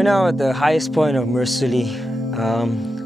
We're now at the highest point of Merisuli. Um,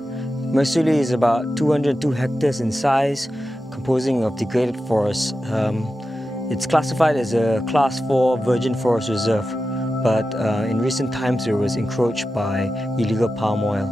Merisuli is about 202 hectares in size, composing of degraded forests. Um, it's classified as a Class 4 Virgin Forest Reserve, but uh, in recent times it was encroached by illegal palm oil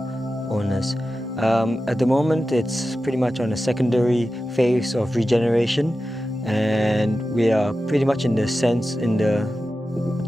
owners. Um, at the moment, it's pretty much on a secondary phase of regeneration, and we are pretty much in the sense in the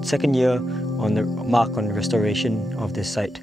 second year on the mark on restoration of this site.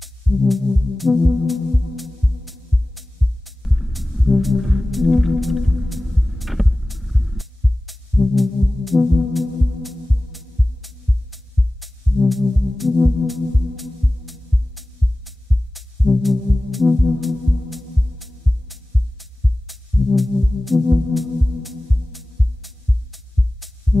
At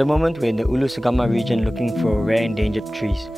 the moment, we're in the Ulu Segama region looking for rare endangered trees.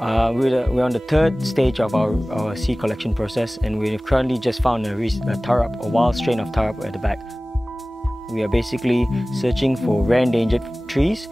Uh, we're, we're, on the third stage of our, our, seed collection process and we've currently just found a, a tarap, a wild strain of tarap at the back. We are basically searching for rare endangered trees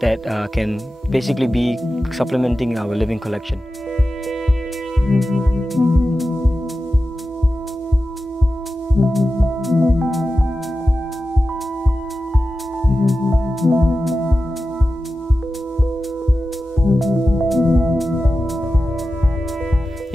that uh, can basically be supplementing our living collection. In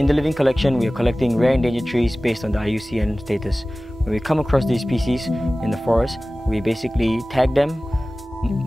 the living collection, we are collecting rare endangered trees based on the IUCN status. When we come across these species in the forest, we basically tag them,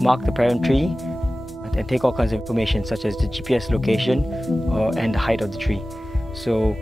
mark the parent tree, and take all kinds of information such as the GPS location uh, and the height of the tree. So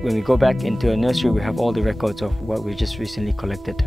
when we go back into a nursery, we have all the records of what we just recently collected.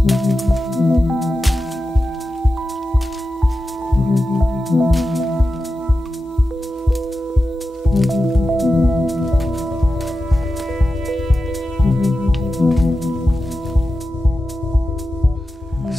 So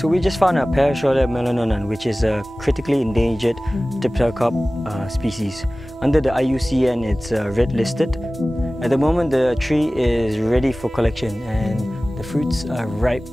we just found a Parashorea melanonan, which is a critically endangered dipterocarp uh, species. Under the IUCN, it's uh, red listed. At the moment, the tree is ready for collection and the fruits are ripe.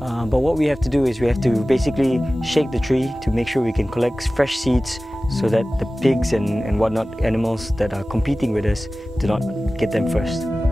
Uh, but what we have to do is we have to basically shake the tree to make sure we can collect fresh seeds so that the pigs and, and whatnot animals that are competing with us do not get them first.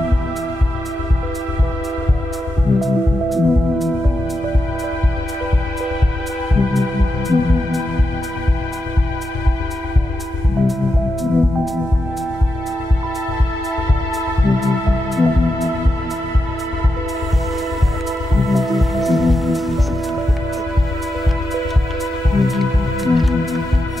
You.